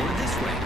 Or this way.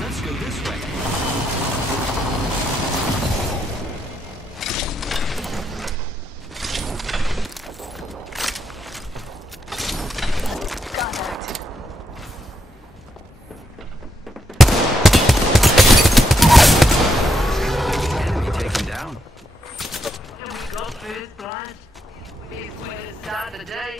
Let's go this way.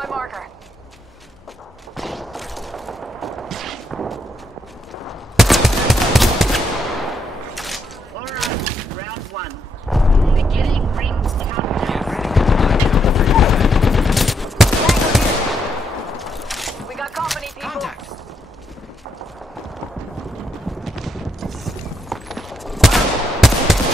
my marker.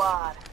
squad.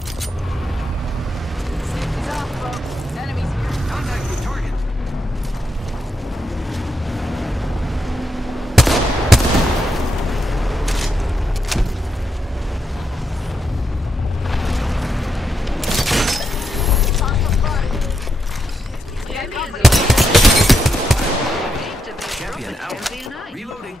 Champion out. Reloading.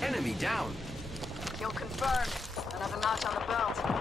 Enemy down. You'll confirm. Another notch on the belt.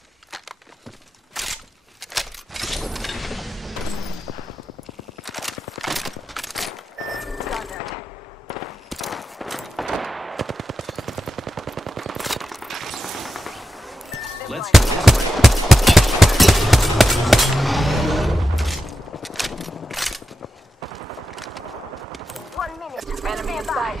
Enemy in sight.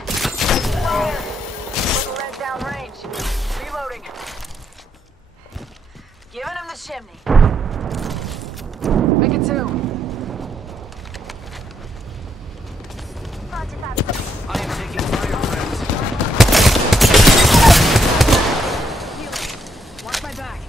Little red downrange. Reloading. Giving him the chimney. Make it two. I am taking fire, friends. Watch my back.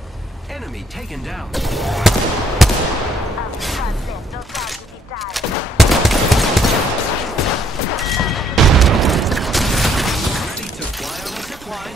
line.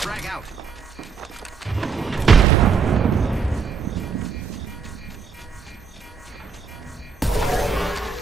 Frag out.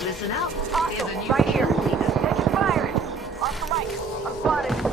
Listen up. Awesome. Right here. Firing. Off the mic. I'm spotted.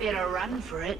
Better run for it.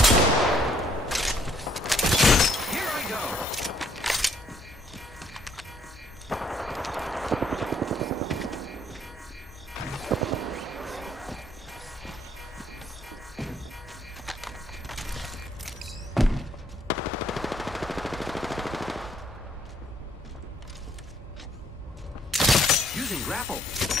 Using grapple.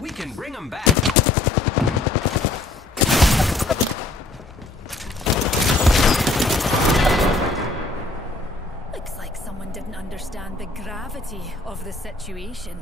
We can bring them back. Looks like someone didn't understand the gravity of the situation.